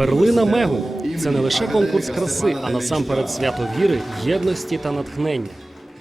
Перлина Мегу це не лише конкурс краси, а насамперед свято віри, єдності та натхнення.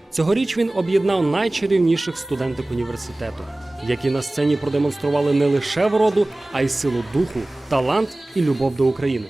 Цьогоріч він об'єднав найчарівніших студенток університету, які на сцені продемонстрували не лише вроду, а й силу духу, талант і любов до України.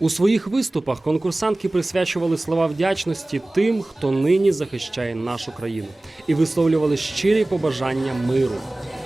У своїх виступах конкурсантки присвячували слова вдячності тим, хто нині захищає нашу країну, і висловлювали щирі побажання миру.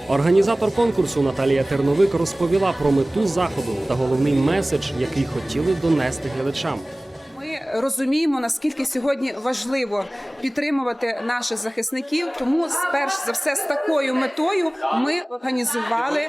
Організатор конкурсу Наталія Терновик розповіла про мету заходу та головний меседж, який хотіли донести глядачам. Ми розуміємо, наскільки сьогодні важливо підтримувати наших захисників. Тому, сперш за все, з такою метою ми організували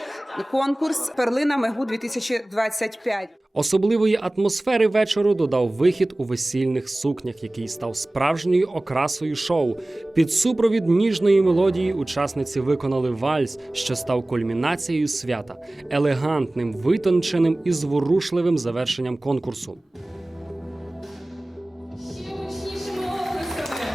конкурс Перлина Мегу 2025 Особливої атмосфери вечору додав вихід у весільних сукнях, який став справжньою окрасою шоу. Під супровід ніжної мелодії учасниці виконали вальс, що став кульмінацією свята, елегантним, витонченим і зворушливим завершенням конкурсу.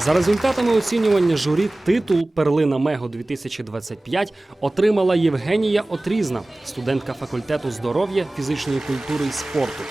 За результатами оцінювання журі, титул Перлина Мего 2025 отримала Євгенія Отрізна, студентка факультету здоров'я, фізичної культури і спорту.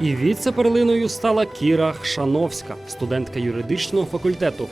І віце-перлиною стала Кіра Хшановська, студентка юридичного факультету.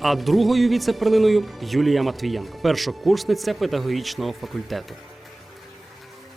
А другою віце-перлиною Юлія Матвієнко, першокурсниця педагогічного факультету.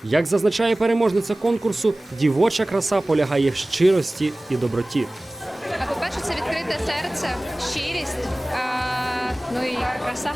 Як зазначає переможниця конкурсу, дівоча краса полягає в щирості і доброті. А по-перше, це відкрите серце, щирість, а, ну і краса.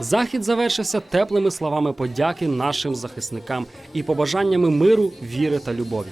Захід завершився теплими словами подяки нашим захисникам і побажаннями миру, віри та любові.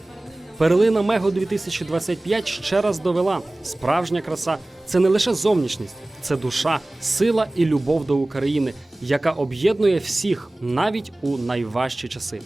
Перлина Мего 2025 ще раз довела: справжня краса це не лише зовнішність, це душа, сила і любов до України, яка об'єднує всіх навіть у найважчі часи.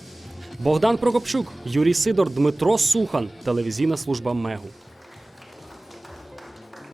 Богдан Прокопчук, Юрій Сидор, Дмитро Сухан, телевізійна служба Мегу.